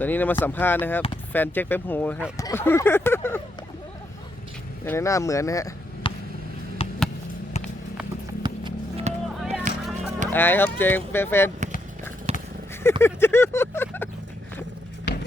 ตอนนี้เรามาสัมภาษณ์นะครับ แฟนแจ็คแป๊บโฮนะครับ ในหน้าเหมือนนะฮะอายครับเจงแฟนแฟน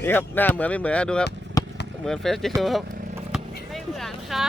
นี่ครับหน้าเหมือนไม่เหมือนดูครับ เหมือนเฟซเจคครับไม่เหมือนค่ะ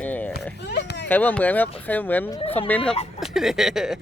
เออใครว่าเหมือนครับ ใครเหมือนคอมเมนต์ครับ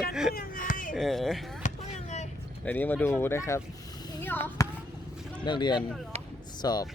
กันต้องยังไงเออต้องยังไงเดี๋ยวนี้มาดูนะครับอย่างนี้เหรอ นักเรียนสอบ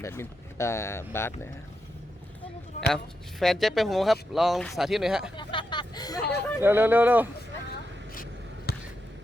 แบบมินอ่าบาสนะฮะอะแฟนเจ๊เป็นหัวครับ ลองสาธิตหน่อยฮะ เร็วเร็วเร็วเร็ว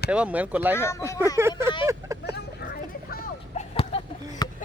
ใครว่าเหมือนกดไลค์ครับไม่ไหวได้ไหมไม่ต้องถ่ายไม่เข้า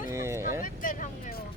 นี่ไม่เป็นทำไงวะ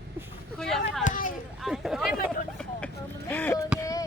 คืออยากถามให้มันโดนขอบเออมันไม่โดนเลย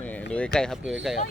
นี่ดูใกล้ๆครับดูใกล้ๆครับ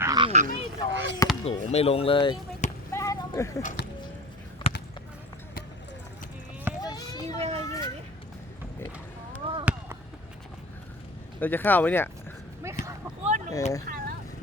อืมโอ้โหไม่ลงเลยยิง เวลายิงดิเราจะเข้าไหมเนี่ย ไม่เข้าเออ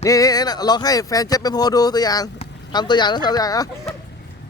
นี่นี่นี่ลองให้แฟนเจ๊เป็นโพดูตัวอย่างทำตัวอย่างนะทำตัวอย่างอะ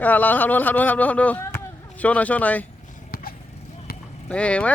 อะลองทำดูทำดูทำดูทำดูโชว์หน่อยโชว์หน่อยนี่เห็นไหม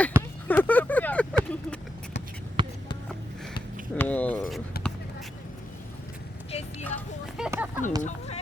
เออเกซีละคุณ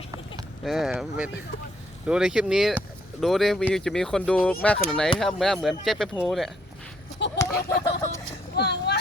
เออไม่ดูในคลิปนี้ ดูดิมีจะมีคนดูมากขนาดไหนครับเหมือนเหมือนเจ๊เปปโฮเนี่ยหวังว่า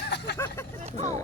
เออ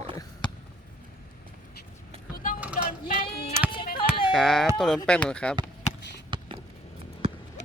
คุณต้องโดนแป้งนับใช่ไหมคะ ครับต้องโดนแป้นก่อนครับ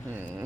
อืม